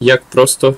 як просто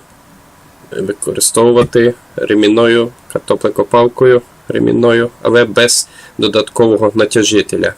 використовувати ремінною картоплекопалкою ремінною, але без додаткового натяжителя.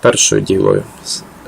Першою ділою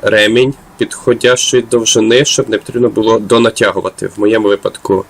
ремінь підходящої довжини, щоб не потрібно було донатягувати. В моєму випадку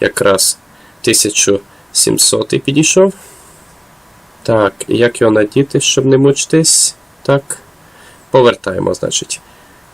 якраз 1700 підійшов. Так, як його надіти, щоб не мучитись? Так. Повертаємо, значить.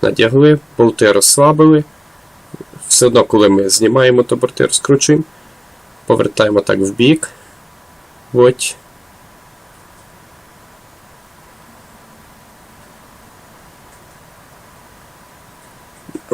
Надягли, болти розслабили. Все одно, коли ми знімаємо, то розкручуємо. Повертаємо так в бік. От.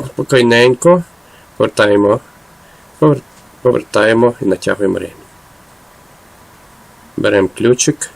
Спокійненько. Повертаємо. Повертаємо і натягуємо ремінь. Беремо ключик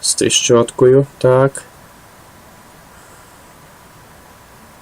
з тріщоткою. Так.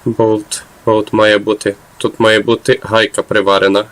Болт. Болт має бути. Тут має бути гайка приварена.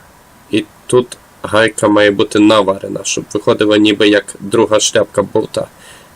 І тут гайка має бути наварена, щоб виходило ніби як друга шляпка болта.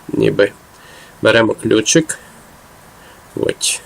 Ніби. Беремо ключик. Ось.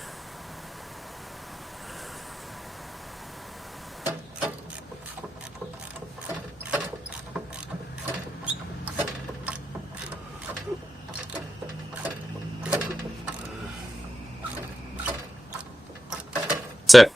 Це.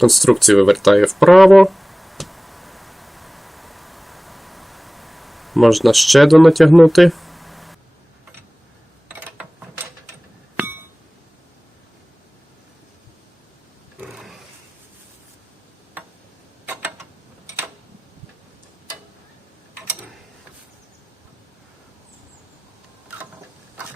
Конструкцію вивертаю вправо. Можна ще донатягнути.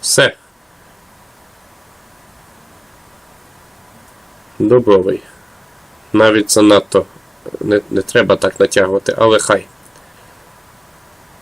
Все. Дубовий. Навіть занадто не, не треба так натягувати, але хай.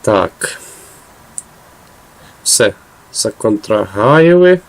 Так. Все. Законтрагаїли.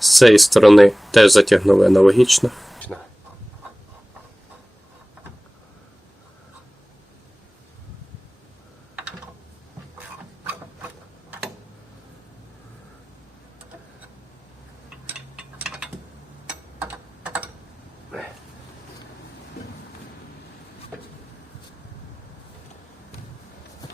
З цієї сторони теж затягнули аналогічно.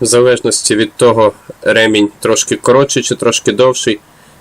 В залежності від того, ремінь трошки коротший чи трошки довший,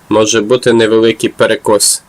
може бути невеликий перекос.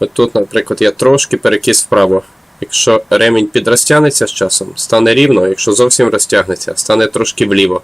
От тут, наприклад, я трошки перекис вправо. Якщо ремінь підрозтягнеться з часом, стане рівно, якщо зовсім розтягнеться, стане трошки вліво.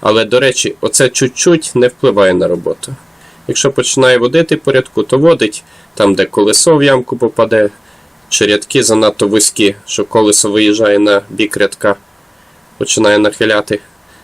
Але, до речі, оце чуть-чуть не впливає на роботу. Якщо починає водити по рядку, то водить там, де колесо в ямку попаде, чи рядки занадто вузькі, що колесо виїжджає на бік рядка, починає нахиляти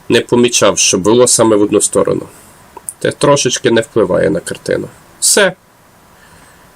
не помічав, що було саме в одну сторону. Це трошечки не впливає на картину. Все.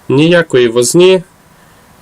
Ніякої возні.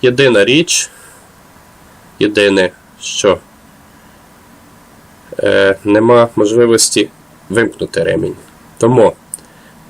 Єдина річ. Єдине, що е, нема можливості вимкнути ремінь. Тому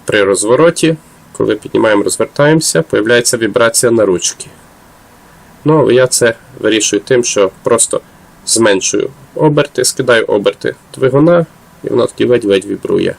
при розвороті, коли піднімаємо, розвертаємося, появляється вібрація на ручки. Ну, я це вирішую тим, що просто зменшую оберти, скидаю оберти двигуна, і воно тоді ледь-ледь вібрує.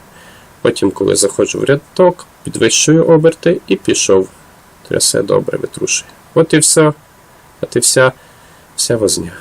Потім, коли заходжу в рядок, підвищую оберти і пішов. Трясе добре витрушує. От і все. От і вся, вся возня.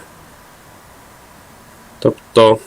Тобто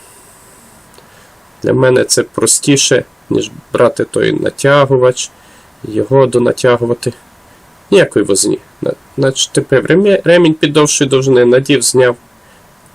для мене це простіше, ніж брати той натягувач, його донатягувати. Ніякої возні. На- Значить, тепер ремінь під довшої довжини надів, зняв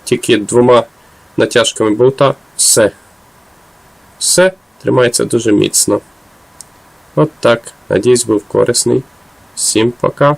тільки двома натяжками болта. Все. Все тримається дуже міцно. От так. Надіюсь, був корисний. Всім пока.